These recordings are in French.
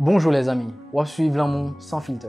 Bonjour les amis, wap suiv L'amour sans filtre.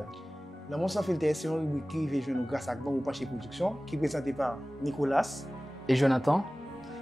L'amour sans filtre, c'est une rubrique qui nous grâce à Grand ou Panché Production, qui est présenté par Nicolas. Et Jonathan.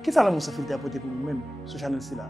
Qu'est-ce que l'amour sans filtre apporté pour nous-mêmes, ce channel-ci là?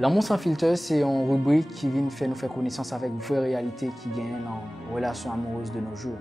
L'amour sans filtre, c'est une rubrique qui vient faire nous faire connaissance avec vraie réalité qui gagne dans relation amoureuse de nos jours.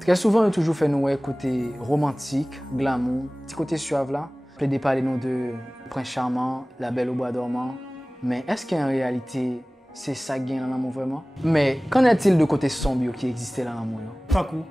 Très souvent, on a toujours fait nous côté romantique, glamour, petit côté suave là. Plaider parler nous de Prince Charmant, La Belle au Bois dormant. Mais est-ce qu'en réalité, se sa gen nan amon vreman. Me, kan etil de kote somb yo ki egziste nan amon yo? Takou.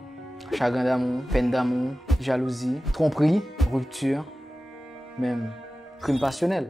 Chagrin d'amon, pen d'amon, jalouzi, trompri, ruptur, mem, krim pasyonel.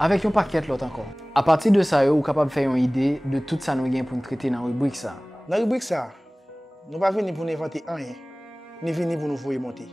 Avèk yon paket lot ankon. A pati de sa yo, ou kapab fè yon ide de tout sa nou gen pou nou trete nan rubrik sa. Nan rubrik sa, nou pa veni pou nou inventi anyen, nou veni pou nou voye monte.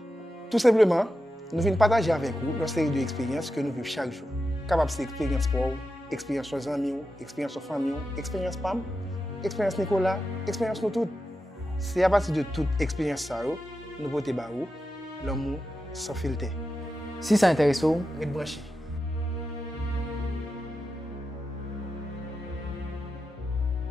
Tout sepleman, nou veni pataje avèk ou lor seri de eksperyans ke nou viv chak jou. Kapab se eksperyans pou ou, expérience sur amis, expérience sur famille, expérience PAM, expérience Nicolas, expérience nous toutes. C'est à partir de toute expérience nous portons l'amour sans filtre. Si ça intéresse vous, Restez branchés.